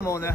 もうね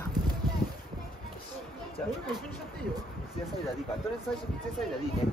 じゃあ、俺も一緒にしちゃっていいよ。三ツ矢サイダーでいいか。とりあえず最初三ツ矢サイダーでいいね。